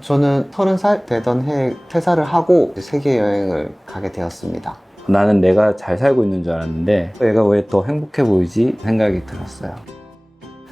저는 30살 되던 해에 퇴사를 하고 세계 여행을 가게 되었습니다. 나는 내가 잘 살고 있는 줄 알았는데 얘가 왜 더 행복해 보이지 생각이 들었어요.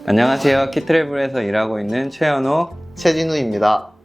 안녕하세요. 키트래블에서 일하고 있는 최현호. 최진우입니다.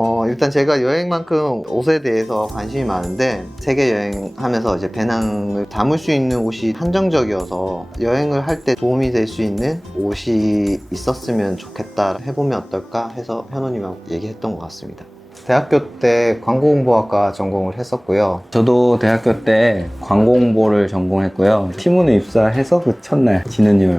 어, 일단 제가 여행만큼 옷에 대해서 관심이 많은데 세계 여행하면서 이제 배낭을 담을 수 있는 옷이 한정적이어서 여행을 할 때 도움이 될 수 있는 옷이 있었으면 좋겠다 해보면 어떨까 해서 현호님하고 얘기했던 것 같습니다. 대학교 때 광고홍보학과 전공을 했었고요. 저도 대학교 때 광고 홍보를 전공했고요. 티문에 입사해서 그 첫날 진우님을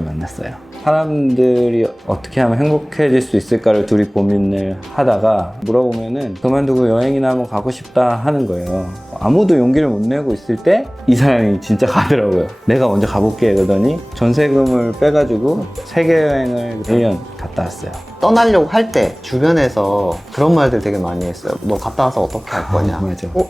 만났어요. 사람들이 어떻게 하면 행복해질 수 있을까를 둘이 고민을 하다가 물어보면은 그만두고 여행이나 한번 가고 싶다 하는 거예요. 아무도 용기를 못 내고 있을 때 이 사람이 진짜 가더라고요. 내가 먼저 가볼게 이러더니 전세금을 빼가지고 세계 여행을 1년 갔다 왔어요. 떠나려고 할 때 주변에서 그런 말들 되게 많이 했어요. 너 갔다 와서 어떻게 할 거냐? 아, 맞아. 어,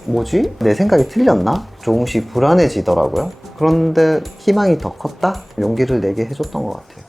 뭐지? 내 생각이 틀렸나? 조금씩 불안해지더라고요. 그런데 희망이 더 컸다? 용기를 내게 해줬던 것 같아요.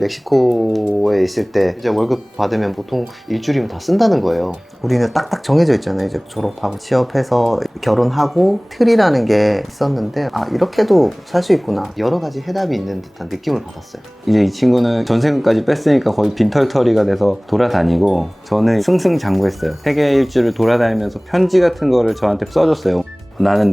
멕시코에 있을 때 이제 월급 받으면 보통 일주일이면 다 쓴다는 거예요. 우리는 딱딱 정해져 있잖아요. 이제 졸업하고 취업해서 결혼하고 틀이라는 게 있었는데 아 이렇게도 살 수 있구나. 여러 가지 해답이 있는 듯한 느낌을 받았어요. 이제 이 친구는 전세금까지 뺐으니까 거의 빈털터리가 돼서 돌아다니고 저는 승승장구했어요. 세계 일주를 돌아다니면서 편지 같은 거를 저한테 써줬어요. 나는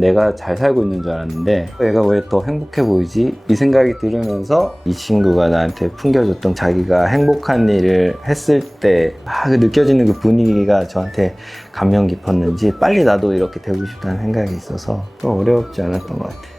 내가 잘 살고 있는 줄 알았는데 얘가 왜 더 행복해 보이지? 이 생각이 들으면서 이 친구가 나한테 풍겨줬던 자기가 행복한 일을 했을 때막 느껴지는 그 분위기가 저한테 감명 깊었는지 빨리 나도 이렇게 되고 싶다는 생각이 있어서 또 어렵지 않았던 것 같아요.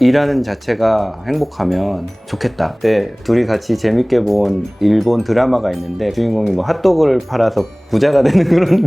일하는 자체가 행복하면 좋겠다. 그때 둘이 같이 재밌게 본 일본 드라마가 있는데 주인공이 뭐 핫도그를 팔아서 부자가 되는 그런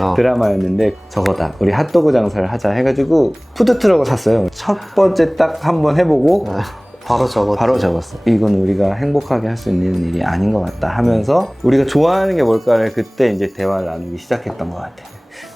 어. 드라마였는데 저거다. 우리 핫도그 장사를 하자 해가지고 푸드트럭을 샀어요. 첫 번째 딱 한번 해보고 아, 바로 저거 바로 적었어. 이건 우리가 행복하게 할 수 있는 일이 아닌 것 같다 하면서 우리가 좋아하는 게 뭘까를 그때 이제 대화를 나누기 시작했던 것 같아.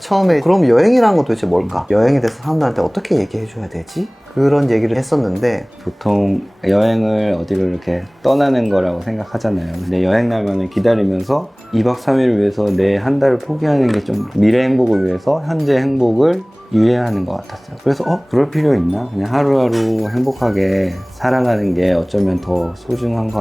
처음에 그럼 여행이라는 건 도대체 뭘까? 여행에 대해서 사람들한테 어떻게 얘기해 줘야 되지? 그런 얘기를 했었는데 보통 여행을 어디로 이렇게 떠나는 거라고 생각하잖아요. 근데 여행 나면은 기다리면서 2박 3일을 위해서 내 한 달을 포기하는 게 좀 미래 행복을 위해서 현재 행복을 유예하는 것 같았어요. 그래서 어? 그럴 필요 있나? 그냥 하루하루 행복하게 살아가는 게 어쩌면 더 소중한 거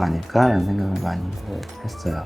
아닐까라는 생각을 많이 했어요.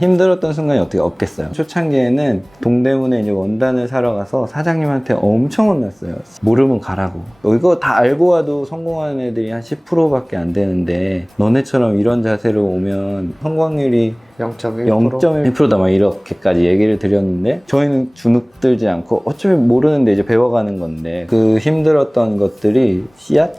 힘들었던 순간이 어떻게 없겠어요. 초창기에는 동대문에 이제 원단을 사러 가서 사장님한테 엄청 혼났어요. 모르면 가라고. 이거 다 알고 와도 성공하는 애들이 한 10%밖에 안 되는데 너네처럼 이런 자세로 오면 성공률이 0.1% 0.1%다 막 이렇게까지 얘기를 드렸는데 저희는 주눅들지 않고 어차피 모르는데 이제 배워가는 건데 그 힘들었던 것들이 씨앗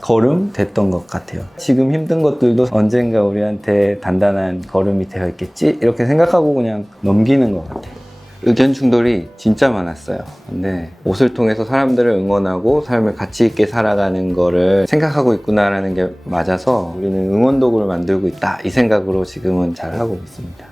걸음 됐던 것 같아요. 지금 힘든 것들도 언젠가 우리한테 단단한 걸음이 되어 있겠지 이렇게 생각하고 그냥 넘기는 것 같아요. 의견 충돌이 진짜 많았어요. 근데 옷을 통해서 사람들을 응원하고 삶을 가치 있게 살아가는 거를 생각하고 있구나라는 게 맞아서 우리는 응원 도구를 만들고 있다 이 생각으로 지금은 잘 하고 있습니다.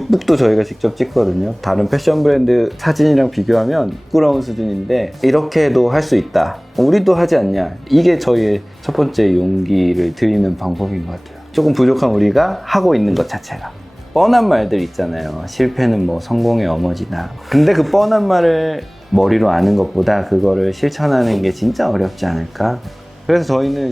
룩북도 저희가 직접 찍거든요. 다른 패션 브랜드 사진이랑 비교하면 부끄러운 수준인데 이렇게도 할 수 있다. 우리도 하지 않냐. 이게 저희의 첫 번째 용기를 드리는 방법인 것 같아요. 조금 부족한 우리가 하고 있는 것 자체가. 뻔한 말들 있잖아요. 실패는 뭐 성공의 어머니다. 근데 그 뻔한 말을 머리로 아는 것보다 그거를 실천하는 게 진짜 어렵지 않을까? 그래서 저희는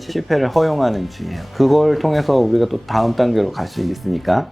실패를 허용하는 주의예요. 그걸 통해서 우리가 또 다음 단계로 갈 수 있으니까.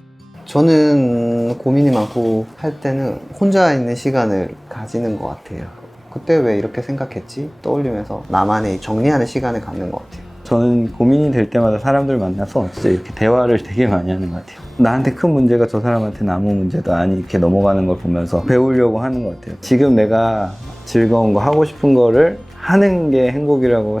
저는 고민이 많고 할 때는 혼자 있는 시간을 가지는 것 같아요. 그때 왜 이렇게 생각했지? 떠올리면서 나만의 정리하는 시간을 갖는 것 같아요. 저는 고민이 될 때마다 사람들 만나서 진짜 이렇게 대화를 되게 많이 하는 것 같아요. 나한테 큰 문제가 저 사람한테는 아무 문제도 아니 이렇게 넘어가는 걸 보면서 배우려고 하는 것 같아요. 지금 내가 즐거운 거 하고 싶은 거를 하는 게 행복이라고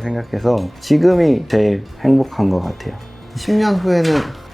생각해서 지금이 제일 행복한 것 같아요. 10년 후에는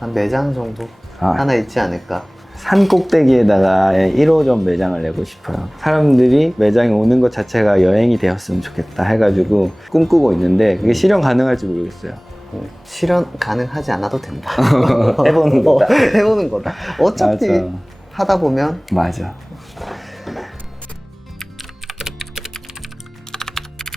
한 4장 정도 아. 하나 있지 않을까. 산 꼭대기에다가 1호점 매장을 내고 싶어요. 사람들이 매장에 오는 것 자체가 여행이 되었으면 좋겠다 해가지고 꿈꾸고 있는데 그게 실현 가능할지 모르겠어요. 음, 실현 가능하지 않아도 된다. 해보는 거다. 해보는 거다. 어차피 맞아. 하다 보면 맞아.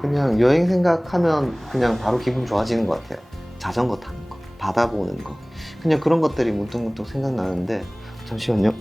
그냥 여행 생각하면 그냥 바로 기분 좋아지는 것 같아요. 자전거 타는. 거, 바다 보는 거. 그냥 그런 것들이 문득문득 생각나는데, 잠시만요.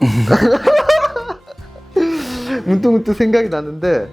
문득문득 생각이 나는데,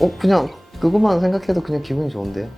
어, 그냥 그것만 생각해도 그냥 기분이 좋은데요?